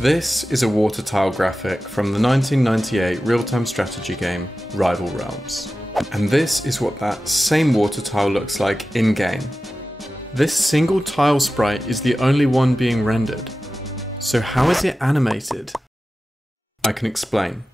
This is a water tile graphic from the 1998 real-time strategy game Rival Realms. And this is what that same water tile looks like in-game. This single tile sprite is the only one being rendered. So how is it animated? I can explain.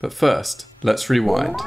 But first, let's rewind.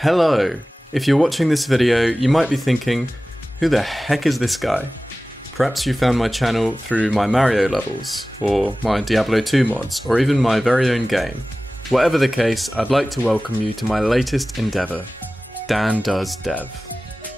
Hello! If you're watching this video, you might be thinking, who the heck is this guy? Perhaps you found my channel through my Mario levels, or my Diablo 2 mods, or even my very own game. Whatever the case, I'd like to welcome you to my latest endeavour, Dan Does Dev.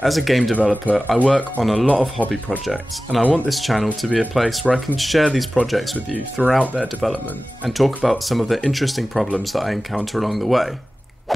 As a game developer, I work on a lot of hobby projects, and I want this channel to be a place where I can share these projects with you throughout their development and talk about some of the interesting problems that I encounter along the way.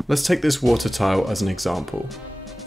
Let's take this water tile as an example.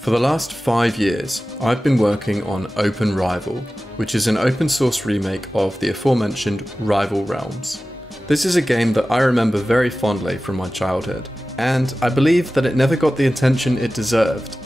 For the last five years, I've been working on Open Rival, which is an open source remake of the aforementioned Rival Realms. This is a game that I remember very fondly from my childhood, and I believe that it never got the attention it deserved.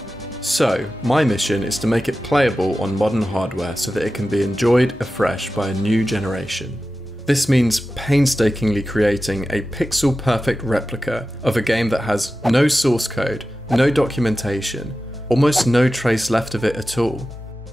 So, my mission is to make it playable on modern hardware so that it can be enjoyed afresh by a new generation. This means painstakingly creating a pixel perfect replica of a game that has no source code, no documentation, almost no trace left of it at all.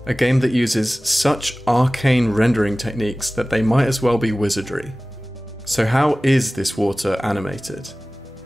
A game that uses such arcane rendering techniques that they might as well be wizardry. So how is this water animated?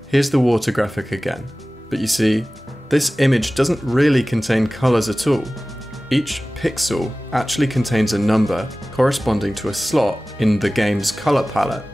Here's the water graphic again, but you see, this image doesn't really contain colours at all. Each pixel actually contains a number corresponding to a slot in the game's colour palette.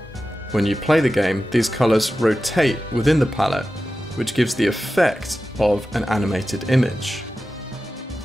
When you play the game, these colours rotate within the palette, which gives the effect of an animated image.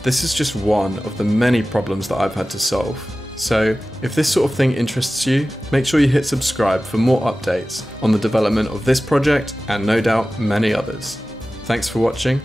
This is just one of the many problems that I've had to solve. So, if this sort of thing interests you, make sure you hit subscribe for more updates on the development of this project and no doubt many others. Thanks for watching,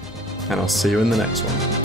and I'll see you in the next one.